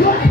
what,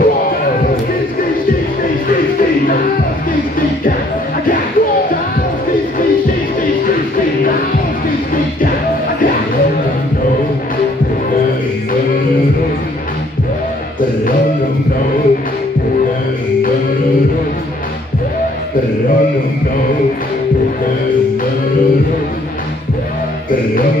To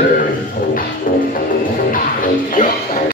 Yeah.